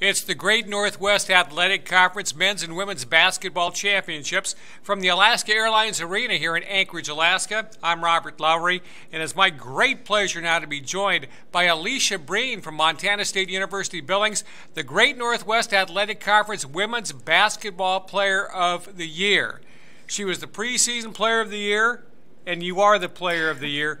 It's the Great Northwest Athletic Conference Men's and Women's Basketball Championships from the Alaska Airlines Arena here in Anchorage, Alaska. I'm Robert Lowery, and it's my great pleasure now to be joined by Alisha Breen from Montana State University Billings, the Great Northwest Athletic Conference Women's Basketball Player of the Year. She was the preseason Player of the Year, and you are the player of the year.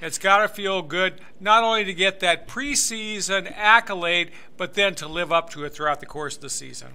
It's got to feel good not only to get that preseason accolade, but then to live up to it throughout the course of the season.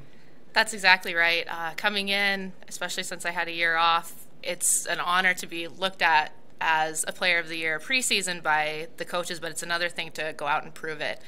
That's exactly right. Uh, coming in, especially since I had a year off, it's an honor to be looked at as a player of the year preseason by the coaches, but it's another thing to go out and prove it.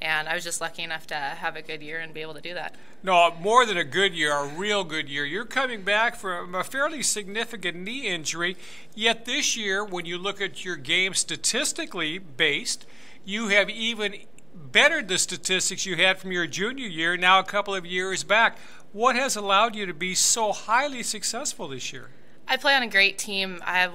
And I was just lucky enough to have a good year and be able to do that. No, more than a good year, a real good year. You're coming back from a fairly significant knee injury, yet this year, when you look at your game statistically based, you have even bettered the statistics you had from your junior year now a couple of years back. What has allowed you to be so highly successful this year? I play on a great team. I have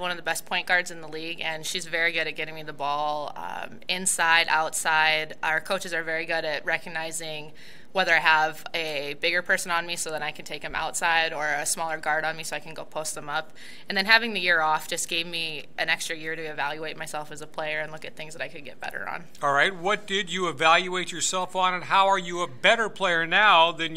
one of the best point guards in the league, and she's very good at getting me the ball um, inside, outside. Our coaches are very good at recognizing whether I have a bigger person on me so that I can take them outside or a smaller guard on me so I can go post them up. And then having the year off just gave me an extra year to evaluate myself as a player and look at things that I could get better on. All right. What did you evaluate yourself on, and how are you a better player now than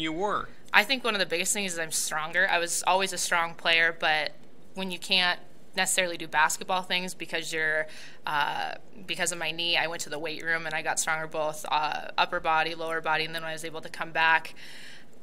you were? I think one of the biggest things is I'm stronger. I was always a strong player, but when you can't necessarily do basketball things because you're uh, because of my knee i went to the weight room and i got stronger both uh, upper body lower body and then when i was able to come back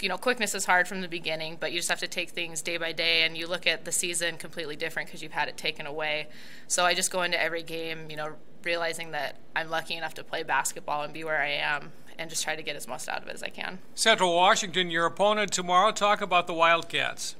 you know quickness is hard from the beginning but you just have to take things day by day and you look at the season completely different because you've had it taken away. So i just go into every game you know realizing that i'm lucky enough to play basketball and be where i am and just try to get as much out of it as i can. Central washington your opponent tomorrow. Talk about the wildcats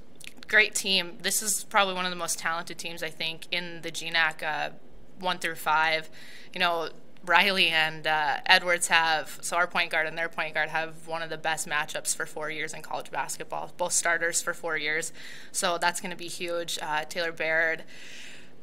great team. This is probably one of the most talented teams I think in the GNAC uh, one through five. You know, Riley and uh, Edwards have so our point guard and their point guard have one of the best matchups for four years in college basketball. Both starters for four years, so that's going to be huge. Uh, Taylor Baird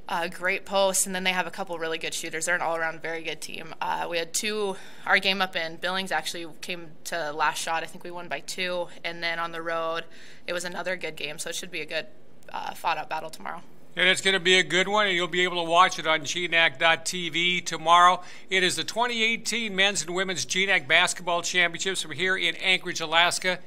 uh, great posts, and then they have a couple really good shooters. They're an all-around very good team. Uh, we had two. Our game up in Billings actually came to last shot. I think we won by two, and then on the road, it was another good game. So it should be a good uh, fought-out battle tomorrow. And it's going to be a good one, and you'll be able to watch it on GNAC.tv tomorrow. It is the 2018 Men's and Women's GNAC Basketball Championships from here in Anchorage, Alaska.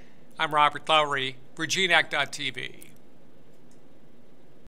I'm Robert Lowery for GNAC.tv.